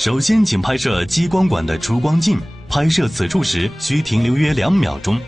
首先，请拍摄激光管的出光镜。拍摄此处时需停留约两秒钟，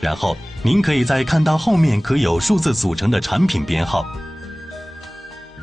然后您可以在看到后面可有数字组成的产品编号，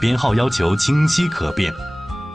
编号要求清晰可辨。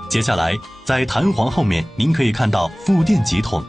接下来，在弹簧后面，您可以看到负电极筒。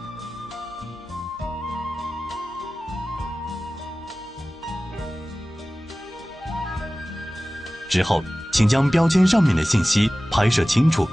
之后，请将标签上面的信息拍摄清楚。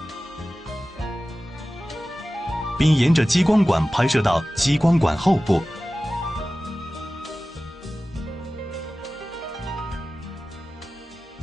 并沿着激光管拍摄到激光管后部。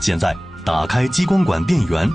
现在打开激光管电源，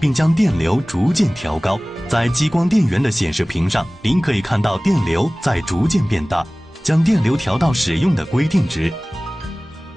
并将电流逐渐调高。在激光电源的显示屏上，您可以看到电流在逐渐变大。将电流调到使用的规定值。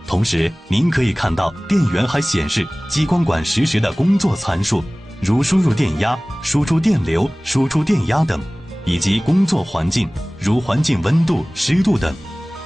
同时，您可以看到电源还显示激光管实时的工作参数。如输入电压、输出电流、输出电压等，以及工作环境，如环境温度、湿度等。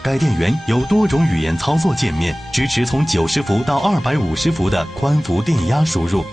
该电源有多种语言操作界面，支持从九十伏到二百五十伏的宽幅电压输入，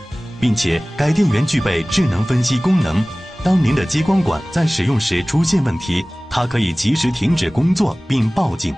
并且该电源具备智能分析功能。当您的激光管在使用时出现问题，它可以及时停止工作并报警，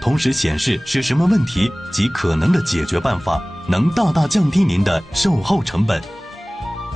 同时显示是什么问题及可能的解决办法，能大大降低您的售后成本。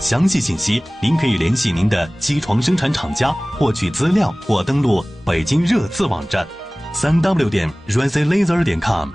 详细信息，您可以联系您的机床生产厂家获取资料，或登录北京热刺网站，三 w 点 r a z y laser 点 com。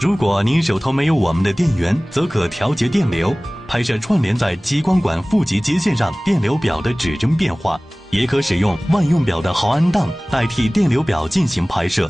如果您手头没有我们的电源，则可调节电流，拍摄串联在激光管负极接线上电流表的指针变化，也可使用万用表的毫安档代替电流表进行拍摄。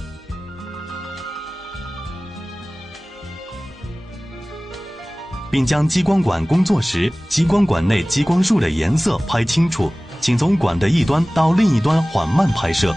并将激光管工作时激光管内激光束的颜色拍清楚，请从管的一端到另一端缓慢拍摄。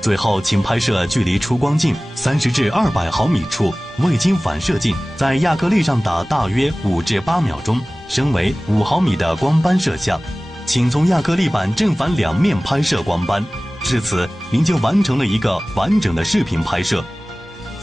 最后，请拍摄距离出光镜三十至二百毫米处未经反射镜，在亚克力上打大约五至八秒钟，深为五毫米的光斑摄像。请从亚克力板正反两面拍摄光斑。至此，您就完成了一个完整的视频拍摄。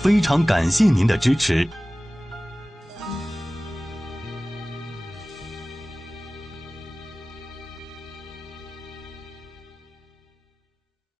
非常感谢您的支持。